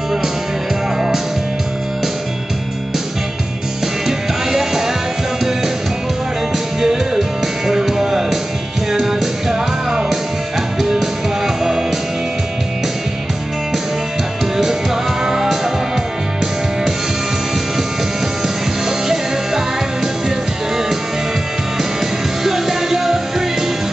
Amen.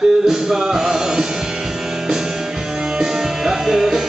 after the fall. After the